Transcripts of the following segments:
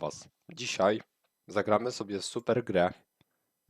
Was. Dzisiaj zagramy sobie super grę.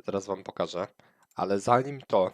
Zaraz Wam pokażę. Ale zanim to,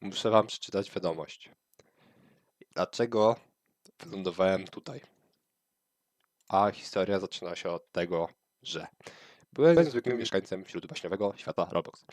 muszę Wam przeczytać wiadomość. Dlaczego wylądowałem tutaj? A historia zaczyna się od tego, że byłem zwykłym mieszkańcem wśród baśniowego świata Roblox.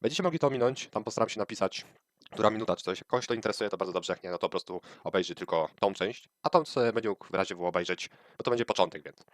Będziecie mogli to ominąć, tam postaram się napisać, która minuta czy coś. Jak kogoś to interesuje, to bardzo dobrze, jak nie, no to po prostu obejrzy tylko tą część, a tą sobie będzie mógł w razie W obejrzeć, bo to będzie początek, więc.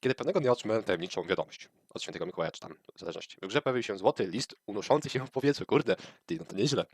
Kiedy pewnego dnia otrzymałem tajemniczą wiadomość od świętego Mikołaja, czy tam, w zależności. W grze pojawił się złoty list unoszący się w powietrzu, kurde, ty, no to nieźle.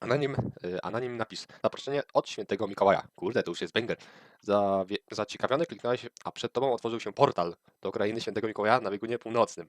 A na nim, y, a na nim napis. Zaproszenie od świętego Mikołaja. Kurde, to już jest banger. Zawie- Zaciekawiony kliknąłeś, a przed tobą otworzył się portal do krainy świętego Mikołaja na biegunie północnym.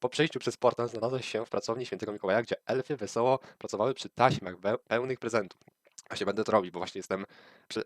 Po przejściu przez portal znalazłeś się w pracowni świętego Mikołaja, gdzie elfy wesoło pracowały przy taśmach pełnych prezentów. Właśnie będę to robił, bo właśnie jestem,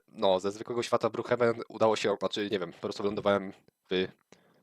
no, ze zwykłego świata Brookhaven udało się, znaczy nie wiem, po prostu wylądowałem w,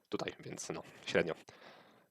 tutaj, więc no, średnio.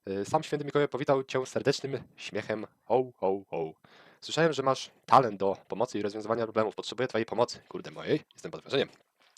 Y, Sam święty Mikołaj powitał cię serdecznym śmiechem ho, ho, ho. Słyszałem, że masz talent do pomocy i rozwiązywania problemów. Potrzebuję twojej pomocy. Kurde mojej, jestem pod wrażeniem.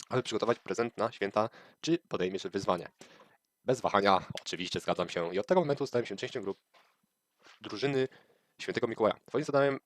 Aby przygotować prezent na święta, czy podejmiesz wyzwanie? Bez wahania, oczywiście zgadzam się. I od tego momentu stałem się częścią grup drużyny świętego Mikołaja. Twoim zadaniem,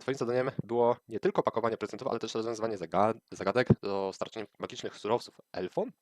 twoim zadaniem było nie tylko pakowanie prezentów, ale też rozwiązywanie zaga- zagadek, dostarczanie magicznych surowców elfom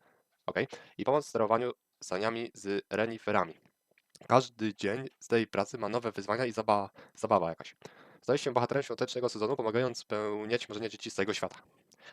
okay, i pomoc w sterowaniu saniami z reniferami. Każdy dzień z tej pracy ma nowe wyzwania i zaba zabawa jakaś. Stajesz się bohaterem świątecznego sezonu, pomagając spełniać marzenia dzieci z całego świata.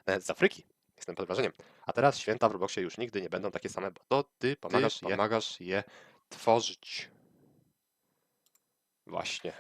Nawet z Afryki. Jestem pod wrażeniem. A teraz święta w Robloxie już nigdy nie będą takie same, bo to ty pomagasz, je, pomagasz je tworzyć. Właśnie.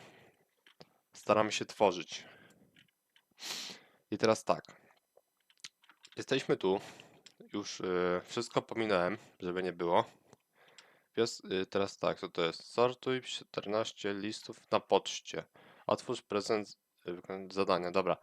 Staramy się tworzyć. I teraz tak. Jesteśmy tu. Już y, wszystko pominąłem, żeby nie było. Wios, y, teraz tak, co to jest? Sortuj 14 listów na poczcie. Otwórz prezent y, wykonać zadania. Dobra.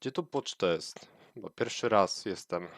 Gdzie tu poczta jest? Bo pierwszy raz jestem,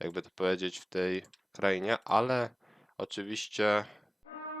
jakby to powiedzieć, w tej krainie, ale oczywiście.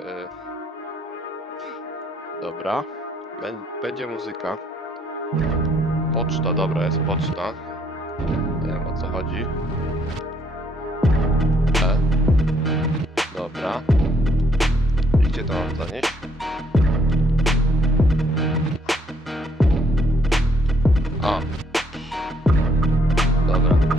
y, Dobra. Bę- Będzie muzyka. Poczta, dobra, jest poczta. Nie wiem o co chodzi. E. Dobra. I gdzie to mam zanieść?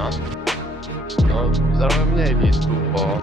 Dobra. No, zrobię mniej listów, bo...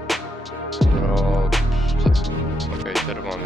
Przed... Okej, czerwony.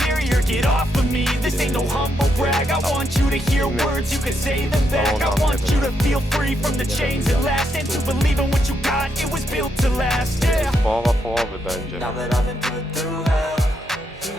Get off of me, this ain't no humble brag. I want you to hear words, you can say them back. I want you to feel free from the chains that last and to believe in what you got. It was built to last. Yeah. Połowa połowy będzie. Now that I've been put through hell,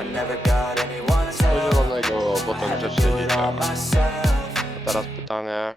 I never got anyone's Do help. zielonego, bo to Had to grzecznie do it all myself. Teraz pytanie.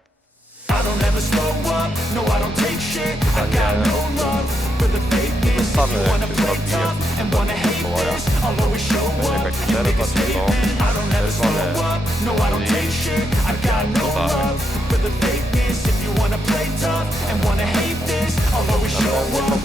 I don't ever slow up,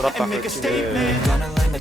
show po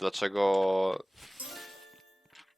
Dlaczego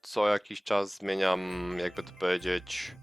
co jakiś czas zmieniam, jakby to powiedzieć,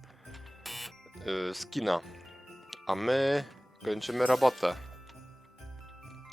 yy, skina. A my kończymy robotę.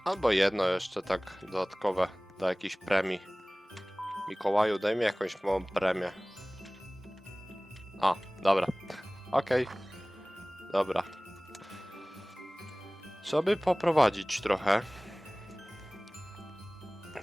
Albo jedno jeszcze tak dodatkowe dla jakiejś premii. Mikołaju, daj mi jakąś małą premię. A, dobra. Okej. Dobra. Trzeba by poprowadzić trochę.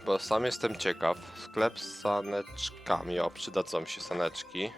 Bo sam jestem ciekaw. Sklep z saneczkami. O, przydadzą się saneczki.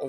O!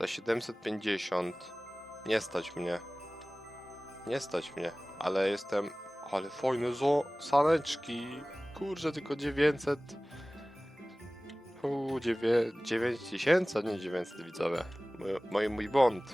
Za 750. Nie stać mnie. Nie stać mnie. Ale jestem... Ale fajne zo saneczki. Kurczę, tylko 900. Uuu, 9000, nie 900 widzowie. Mój, mój, mój błąd.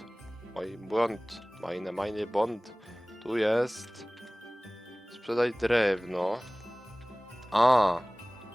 Mój błąd. Meine, meine błąd. Tu jest. Sprzedaj drewno. A,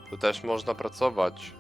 tu też można pracować.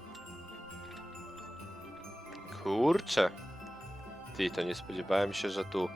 Kurczę. Ty, to nie spodziewałem się, że tu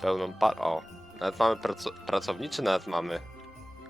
pełną par... O, nawet mamy praco pracowniczy, nawet mamy,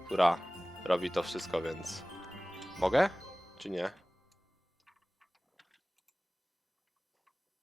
która robi to wszystko, więc... Mogę? Czy nie?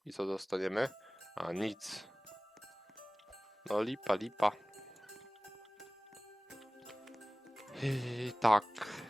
I co dostaniemy? A, nic. No lipa, lipa. I tak,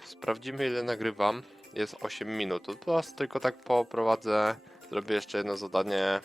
sprawdzimy ile nagrywam. Jest 8 minut. To teraz tylko tak poprowadzę. Zrobię jeszcze jedno zadanie.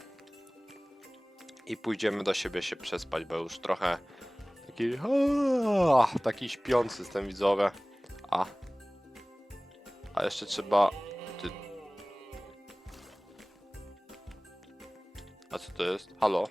I pójdziemy do siebie się przespać, bo już trochę taki, taki śpiący jestem widzowie. A. A jeszcze trzeba. A co to jest? Halo?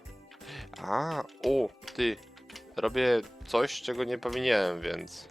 A, o, ty. Robię coś, czego nie powinienem, więc.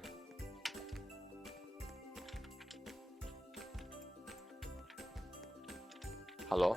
Halo?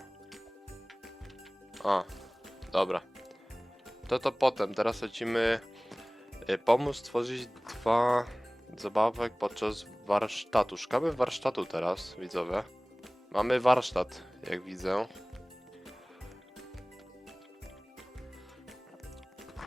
A, dobra. To to potem. Teraz lecimy y, pomóc stworzyć dwa zabawek podczas warsztatu. Szukamy warsztatu teraz, widzowie. Mamy warsztat, jak widzę.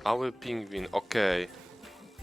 Mały pingwin, okej.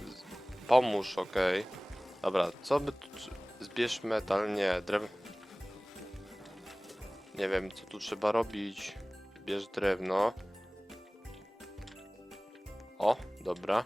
Z- Pomóż, okej. Dobra, co by tu... Zbierz metal, nie. Nie wiem, co tu trzeba robić. Bierz drewno. O, dobra.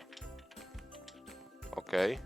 Okej.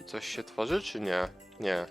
I coś się tworzy, czy nie? Nie.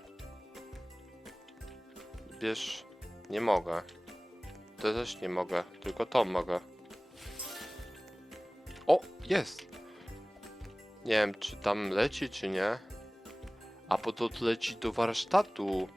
Bierz... Nie mogę. To też nie mogę, tylko to mogę. O, jest! Nie wiem, czy tam leci, czy nie. A po to leci do warsztatu.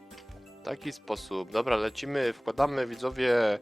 W taki sposób. Dobra, lecimy, wkładamy widzowie.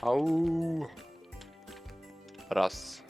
Au. Raz.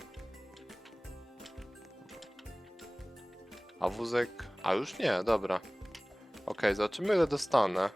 A wózek... A już nie, dobra. Okej, zobaczymy ile dostanę.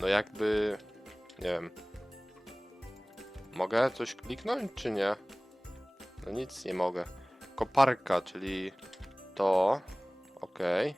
No jakby... Nie wiem. Mogę coś kliknąć, czy nie? No nic nie mogę. Koparka, czyli to. Okej.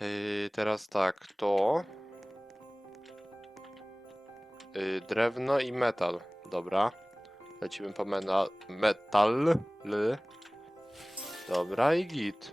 Yy, teraz tak, to. Yy, drewno i metal. Dobra. Lecimy po mena metal. L. Dobra i git.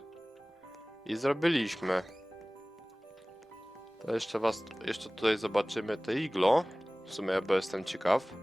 I zrobiliśmy. To jeszcze was, jeszcze tutaj zobaczymy te iglo. W sumie, bo jestem ciekaw,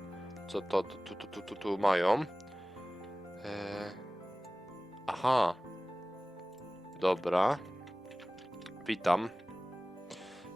co to tu, tu, tu, tu, tu mają. Eee, aha. Dobra. Witam.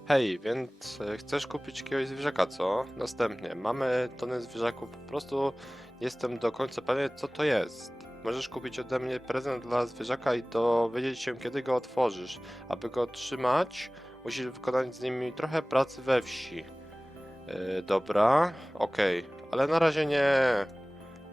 Hej, więc e, chcesz kupić jakiegoś zwierzaka, co? Następnie, mamy tonę zwierzaków, po prostu nie jestem do końca pewien, co to jest. Możesz kupić ode mnie prezent dla zwierzaka i dowiedzieć się, kiedy go otworzysz. Aby go otrzymać, musisz wykonać z nimi trochę pracy we wsi. Yy, dobra, okej, ale na razie nie.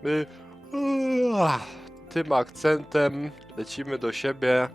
My tym akcentem lecimy do siebie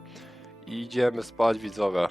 i idziemy spać widzowie,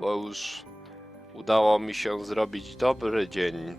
bo już udało mi się zrobić dobry dzień.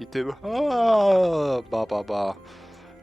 I tym ba ba ba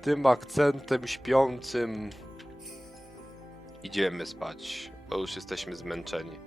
tym akcentem śpiącym idziemy spać, bo już jesteśmy zmęczeni.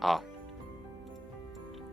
A.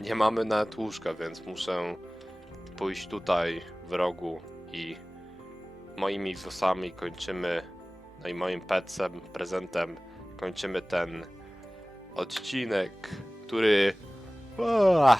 Nie mamy nawet łóżka, więc muszę pójść tutaj w rogu i moimi włosami kończymy, no i moim pecem, prezentem kończymy ten odcinek, który... Ah,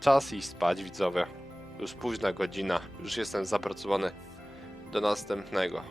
czas iść spać, widzowie. Już późna godzina, już jestem zapracowany do następnego.